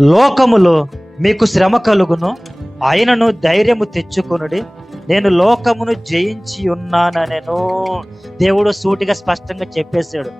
లోకములో మీకు శ్రమ కలుగును ఆయనను ధైర్యము తెచ్చుకొనుడి. నేను లోకమును జయించి ఉన్నాననేను. దేవుడు సూటిగా స్పష్టంగా చెప్పేశాడు.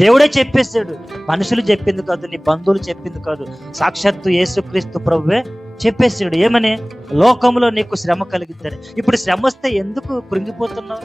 దేవుడే చెప్పేశాడు. మనుషులు చెప్పింది కాదు నీ బంధువులు చెప్పింది కాదు. సాక్షాత్తు యేసుక్రీస్తు ప్రభువే చెప్పేశాడు. ఏమని? లోకంలో నీకు శ్రమ కలిగిద్దని. ఇప్పుడు శ్రమ వస్తే ఎందుకు కృంగిపోతున్నావు?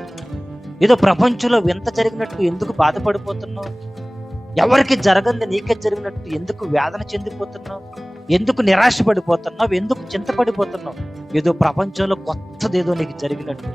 ఏదో ప్రపంచంలో వింత జరిగినట్టు ఎందుకు బాధపడిపోతున్నావు? ఎవరికి జరగంది నీకే జరిగినట్టు ఎందుకు వేదన చెందిపోతున్నావు? ఎందుకు నిరాశ పడిపోతున్నావు ఎందుకు చింతపడిపోతున్నావు? ఏదో ప్రపంచంలో కొత్తది ఏదో నీకు జరిగినట్టు.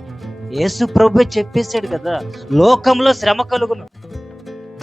యేసు ప్రభు చెప్పేశాడు కదా లోకంలో శ్రమ కలుగును.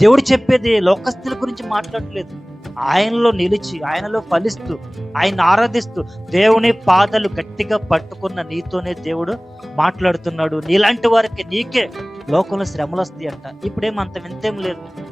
దేవుడు చెప్పేది లోకస్తుల గురించి మాట్లాడలేదు. ఆయనలో నిలిచి ఆయనలో ఫలిస్తూ ఆయన ఆరాధిస్తూ దేవుని పాదాలు గట్టిగా పట్టుకున్న నీతోనే దేవుడు మాట్లాడుతున్నాడు. నీలాంటి వారికి నీకే లోకంలో శ్రమలు వస్తాయి అంట ఇప్పుడేం అంత వింతేం లేదు.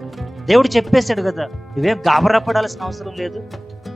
దేవుడు చెప్పేశాడు కదా నువ్వేం గాబరాపడాల్సిన అవసరం లేదు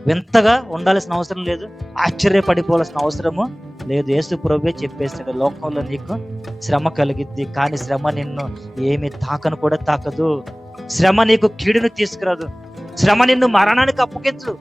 వింతగా ఉండాల్సిన అవసరం లేదు ఆశ్చర్యపడిపోవాల్సిన అవసరము లేదు. యేసు ప్రభువే చెప్పేశాడు లోకంలో నీకు శ్రమ కలిగిద్ది కానీ శ్రమ నిన్ను ఏమి తాకను కూడా తాకదు. శ్రమ నీకు కీడును తీసుకురాదు. శ్రమ నిన్ను మరణానికి అప్పగించు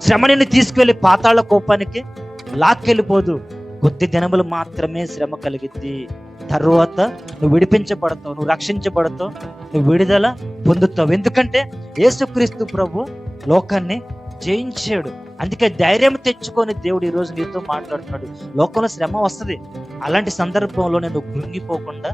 శ్రమ నిన్ను తీసుకువెళ్ళి పాతాళ కోపానికి లాక్కెళ్ళిపోదు. కొద్ది దినములు మాత్రమే శ్రమ కలిగిద్ది. తర్వాత నువ్వు విడిపించబడతావు నువ్వు రక్షించబడతావు నువ్వు విడుదల పొందుతావు. ఎందుకంటే యేసుక్రీస్తు ప్రభు లోకాన్ని జయించాడు. అందుకే ధైర్యం తెచ్చుకొని దేవుడు ఈరోజు నీతో మాట్లాడుతున్నాడు. లోకంలో శ్రమ వస్తుంది. అలాంటి సందర్భంలో నేను కృంగిపోకుండా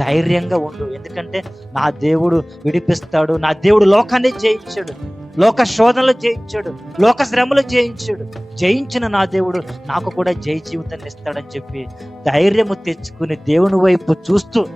ధైర్యంగా ఉండు. ఎందుకంటే నా దేవుడు విడిపిస్తాడు నా దేవుడు లోకాన్ని జయించాడు. లోక శోధనలు జయించాడు లోక శ్రమలు జయించాడు. జయించిన నా దేవుడు నాకు కూడా జయ జీవితాన్ని ఇస్తాడని చెప్పి ధైర్యము తెచ్చుకుని దేవుని వైపు చూస్తూ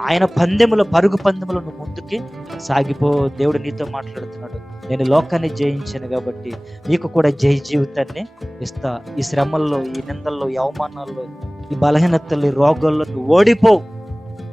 ఆయన పందెములో పరుగు పందెములో నువ్వు ముందుకి సాగిపో. దేవుడు నీతో మాట్లాడుతున్నాడు. నేను లోకాన్ని జయించాను కాబట్టి నీకు కూడా జయ జీవితాన్ని ఇస్తా. ఈ శ్రమల్లో ఈ నిందల్లో ఈ అవమానాల్లో ఈ బలహీనతలు ఈ రోగాల్లో నువ్వు ఓడిపో.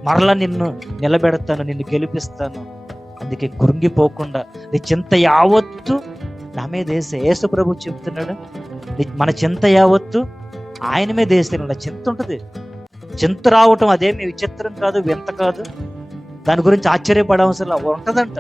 మరలా నిన్ను నిలబెడతాను నిన్ను గెలిపిస్తాను. అందుకే కృంగిపోకుండా నీ చింత యావత్తు నా మీద వేసే యేసు ప్రభు చెప్తున్నాడు. మన చింత యావత్తు ఆయన మీద వేస్తే చింత ఉంటుంది. చింత రావటం అదేమి విచిత్రం కాదు వింత కాదు. దాని గురించి ఆశ్చర్యపడవలసిన ఉంటుందంట.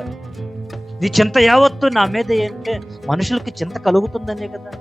నీ చింత యావత్తు నా మీద ఏంటంటే మనుషులకి చింత కలుగుతుందనే కదా.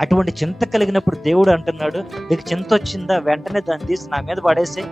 అటువంటి చింత కలిగినప్పుడు దేవుడు అంటున్నాడు నీకు చింత వచ్చిందా? వెంటనే దాన్ని తీసి నా మీద పడేసి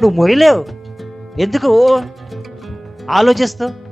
నువ్వు మొయలేవు ఎందుకు? ఓ ఆలోచిస్తావు.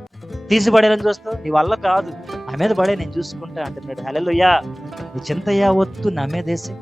తీసి పడేయాలని చూస్తావు నీ వల్ల కాదు. నా మీద పడే నేను చూసుకుంటా అంటున్నాడు. హలోయా నీ చింత యావత్తు నా మీద వేసి.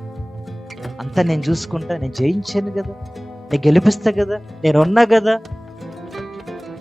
అంతా నేను చూసుకుంటా. నేను జయించాను కదా. నేను గెలిపిస్తా కదా. నేను ఉన్నా కదా.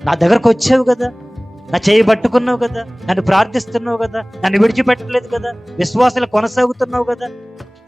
నా దగ్గరకు వచ్చావు కదా. నా చేయి పట్టుకున్నావు కదా. నన్ను ప్రార్థిస్తున్నావు కదా. నన్ను విడిచిపెట్టలేదు కదా. విశ్వాసాలు కొనసాగుతున్నావు కదా.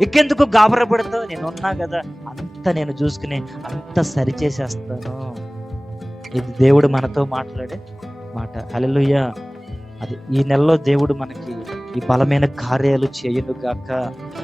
ఇంకెందుకు గాబరపడతావు? నేను ఉన్నా కదా. అంత నేను చూసుకుని అంత సరిచేసేస్తాను. ఇది దేవుడు మనతో మాట్లాడే మాట. హల్లెలూయా. అది ఈ నెలలో దేవుడు మనకి ఈ బలమైన కార్యాలు చేయను గాక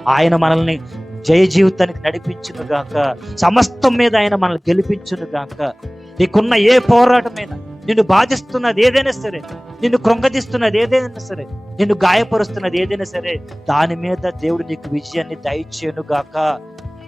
ఆయన మనల్ని జయ జీవితానికి నడిపించును గాక సమస్తం మీద ఆయన మనల్ని గెలిపించును గాక నీకున్న ఏ పోరాటమైనా నిన్ను బాధిస్తున్నది ఏదైనా సరే నిన్ను కృంగదీస్తున్నది ఏదైనా సరే నిన్ను గాయపరుస్తున్నది ఏదైనా సరే దాని మీద దేవుడు నీకు విజయాన్ని దయచేయను గాక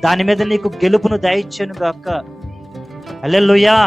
దాని మీద నీకు గెలుపును దయచేయను గాక అల్లెలుయా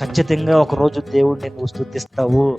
ఖచ్చితంగా ఒక రోజు దేవుడిని నువ్వు స్థుతిస్తావు.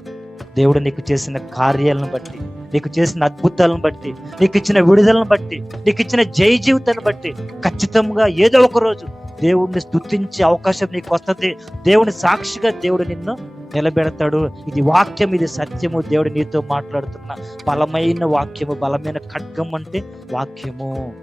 దేవుడు నీకు చేసిన కార్యాలను బట్టి నీకు చేసిన అద్భుతాలను బట్టి నీకు ఇచ్చిన విడుదలను బట్టి నీకు ఇచ్చిన జై జీవితాన్ని బట్టి ఖచ్చితంగా ఏదో ఒక రోజు దేవుడిని స్థుతించే అవకాశం నీకు వస్తుంది. దేవుని సాక్షిగా దేవుడు నిన్ను నిలబెడతాడు. ఇది వాక్యం ఇది సత్యము. దేవుడు నీతో మాట్లాడుతున్న బలమైన వాక్యము బలమైన ఖడ్గం అంటే వాక్యము.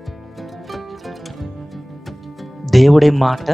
దేవుడే మాట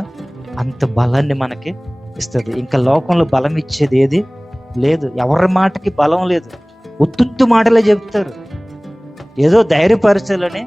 అంత బలాన్ని మనకి ఇస్తుంది ఇంకా లోకంలో బలం ఇచ్చేది ఏది? లేదు. ఎవరి మాటకి బలం లేదు. ఉత్తుత్తు మాటలే చెప్తారు. ఏదో ధైర్యపరచాలని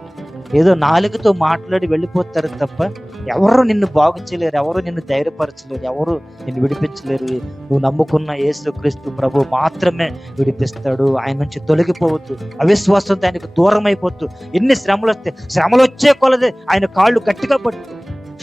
ఏదో నాలుగుతో మాట్లాడి వెళ్ళిపోతారు తప్ప ఎవరు నిన్ను బాగు చేయలేరు ఎవరు నిన్ను ధైర్యపరచలేరు. ఎవరు నిన్ను విడిపించలేరు. నువ్వు నమ్ముకున్న యేసు క్రీస్తు ప్రభు మాత్రమే విడిపిస్తాడు. ఆయన నుంచి తొలగిపోవద్దు. అవిశ్వాసంతో ఆయనకు దూరం అయిపోద్దు ఎన్ని శ్రమలు వస్తే శ్రమలు వచ్చే కొలది ఆయన కాళ్ళు గట్టిగా పట్టు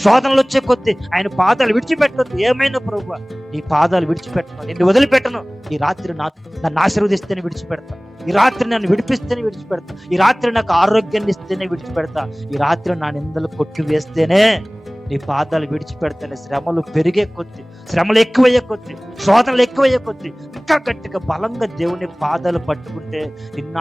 శోధనలు వచ్చే కొద్దీ ఆయన పాదాలు విడిచిపెట్టద్దు. ఏమైనా ప్రభు నీ పాదాలు విడిచిపెట్టను. నిన్ను వదిలిపెట్టను. ఈ రాత్రి నా నన్ను ఆశీర్వదిస్తేనే విడిచిపెడతా. ఈ రాత్రి నన్ను విడిపిస్తేనే విడిచిపెడతా. ఈ రాత్రి నాకు ఆరోగ్యాన్ని ఇస్తేనే విడిచిపెడతా. ఈ రాత్రి నా నిందలు కొట్టి వేస్తేనే నీ పాదాలు విడిచిపెడతానే శ్రమలు పెరిగే కొద్ది శ్రమలు ఎక్కువయ్యే కొద్ది శోధనలు ఎక్కువయ్యే కొద్ది ఇంకా గట్టిగా బలంగా దేవుని పాదాలు పట్టుకుంటే నిన్ను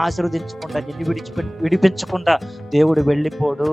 ఆశీర్వదించకుండా నిన్ను విడిచిపె విడిపించకుండా దేవుడు వెళ్ళిపోడు.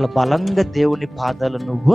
అట్లా బలంగా దేవుని పాదాలు నువ్వు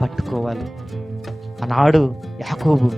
పట్టుకోవాలి. ఆనాడు యాకోబు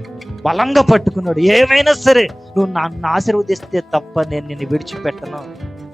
బలంగా పట్టుకున్నాడు. ఏమైనా సరే నువ్వు నన్ను ఆశీర్వదిస్తే తప్ప నేను నిన్ను విడిచిపెట్టను.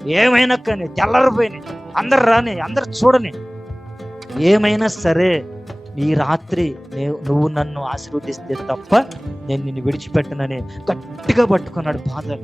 ఏమైనా కానీ తెల్లరిపోయినాయి అందరు రాని అందరు చూడని. ఏమైనా సరే ఈ రాత్రి నువ్వు నన్ను ఆశీర్వదిస్తే తప్ప నేను నిన్ను విడిచిపెట్టనని గట్టిగా పట్టుకున్నాడు బాధలు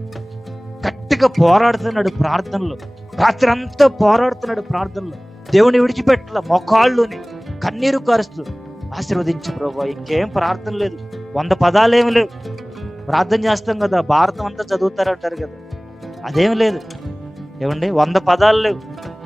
గట్టిగా పోరాడుతున్నాడు ప్రార్థనలో. రాత్రి అంతా పోరాడుతున్నాడు ప్రార్థనలో. దేవుని విడిచిపెట్టల మొకాళ్ళుని కన్నీరు కారుస్తూ ఆశీర్వదించు ప్రభు. ఇంకేం ప్రార్థన లేదు. వంద పదాలు ఏమి లేవు. ప్రార్థన చేస్తాం కదా. భారతం అంతా చదువుతారంటారు కదా. అదేం లేదు. ఏమండి? వంద పదాలు లేవు.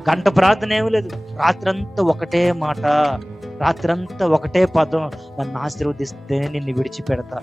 గంట ప్రార్థన ఏమి లేదు. రాత్రంతా ఒకటే మాట. రాత్రంతా ఒకటే పదం. నన్ను ఆశీర్వదిస్తే నిన్ను విడిచిపెడతా.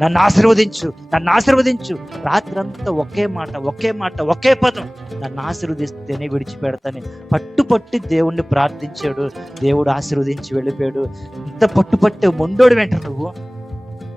నన్ను ఆశీర్వదించు నన్ను ఆశీర్వదించు. రాత్రంతా ఒకే మాట ఒకే మాట ఒకే పదం. నన్ను ఆశీర్వదిస్తేనే విడిచిపెడతాని. పట్టుపట్టి దేవుణ్ణి ప్రార్థించాడు. దేవుడు ఆశీర్వదించి వెళ్ళిపోయాడు. ఇంత పట్టుపట్టే మొండోడు వెంట నువ్వు.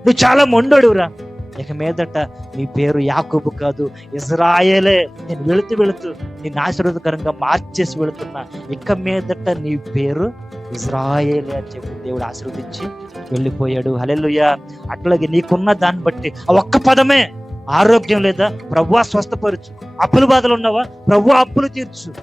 నువ్వు చాలా మొండోడురా ఇక మీదట నీ పేరు యాకూబు కాదు ఇజ్రాయేలే. నేను వెళుతూ వెళుతూ నేను ఆశీర్వాదకరంగా మార్చేసి వెళుతున్నా. ఇక మీదట నీ పేరు ఇజ్రాయేలే అని చెప్పి దేవుడు ఆశీర్వదించి వెళ్ళిపోయాడు. హలెలుయ అట్లాగే నీకున్న దాన్ని బట్టి ఆ ఒక్క పదమే ఆరోగ్యం లేదా? ప్రభు స్వస్థపరచు. అప్పుల బాధలు ఉన్నావా? ప్రభు అప్పులు తీర్చు.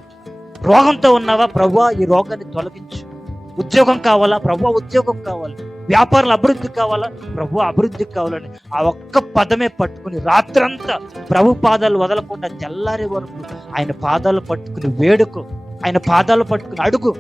రోగంతో ఉన్నావా? ప్రభు ఈ రోగాన్ని తొలగించు. ఉద్యోగం కావాలా? ప్రభు ఉద్యోగం కావాలి. వ్యాపారాలు అభివృద్ధి కావాలా? ప్రభు అభివృద్ధి కావాలని ఆ ఒక్క పదమే పట్టుకుని రాత్రంతా ప్రభు పాదాలు వదలకుండా తెల్లారి వరకు ఆయన పాదాలు పట్టుకుని వేడుకు ఆయన పాదాలు పట్టుకుని అడుగు.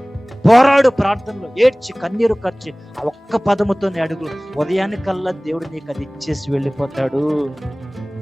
పోరాడు ప్రార్థనలో ఏడ్చి కన్నీరు ఖర్చి ఆ ఒక్క పదముతోనే అడుగు. ఉదయానికల్లా దేవుడు నీకు అది ఇచ్చేసి వెళ్ళిపోతాడు.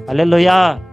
అల్లెలోయా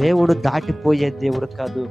దేవుడు దాటిపోయే దేవుడు కాదు.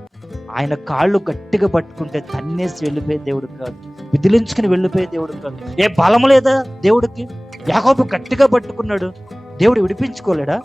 ఆయన కాళ్ళు గట్టిగా పట్టుకుంటే తన్నేసి వెళ్ళిపోయే దేవుడు కాదు. విదిలించుకుని వెళ్ళిపోయే దేవుడు కాదు ఏ బలం లేదా దేవుడికి? యాకోబు గట్టిగా పట్టుకున్నాడు. దేవుడు విడిపించుకోలేడా?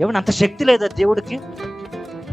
ఏమన్నా అంత శక్తి లేదా దేవుడికి?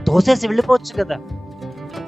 తోసేసి వెళ్ళిపోవచ్చు కదా.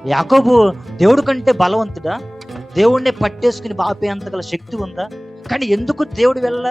యాకోబు దేవుడి కంటే బలవంతుడా? దేవుడిని పట్టేసుకుని బాపేంత గల శక్తి ఉందా? కానీ ఎందుకు దేవుడు వెళ్ళ?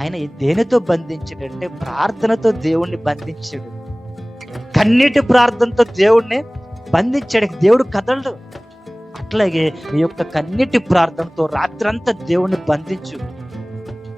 ఆయన దేనితో బంధించాడు అంటే ప్రార్థనతో దేవుణ్ణి బంధించాడు. కన్నీటి ప్రార్థనతో దేవుణ్ణి బంధించాడు. దేవుడు కదలడు. అట్లాగే నీ యొక్క కన్నీటి ప్రార్థనతో రాత్రంతా దేవుని బంధించు.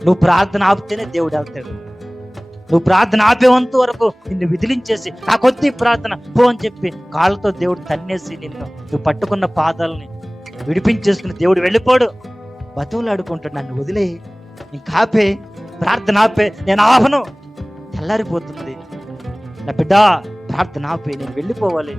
నువ్వు ప్రార్థన ఆపితేనే దేవుడు వెళ్తాడు. నువ్వు ప్రార్థన ఆపేవంత వరకు నిన్ను విదిలించేసి నా కొద్ది ప్రార్థన పో అని చెప్పి కాళ్ళతో దేవుడు తన్నేసి నిన్ను నువ్వు పట్టుకున్న పాదాలని విడిపించేసుకుని దేవుడు వెళ్ళిపోడు. బతువులు ఆడుకుంటాడు నన్ను వదిలే ఇంకా ఆపే ప్రార్థన ఆపే నేను ఆపను తెల్లారిపోతుంది. నా బిడ్డ ప్రార్థన ఆపే నేను వెళ్ళిపోవాలి.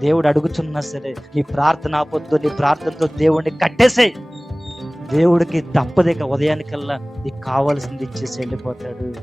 దేవుడు అడుగుతున్నా సరే నీ ప్రార్థన ఆపొద్దు నీ ప్రార్థనతో దేవుడిని కట్టేసే దేవుడికి తప్పదేక ఉదయానికల్లా నీకు కావాల్సింది ఇచ్చేసి వెళ్ళిపోతాడు.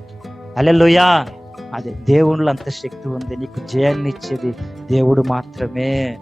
అలెలుయా అదే దేవుళ్ళు అంత శక్తి ఉంది నీకు జయాన్ని ఇచ్చేది దేవుడు మాత్రమే.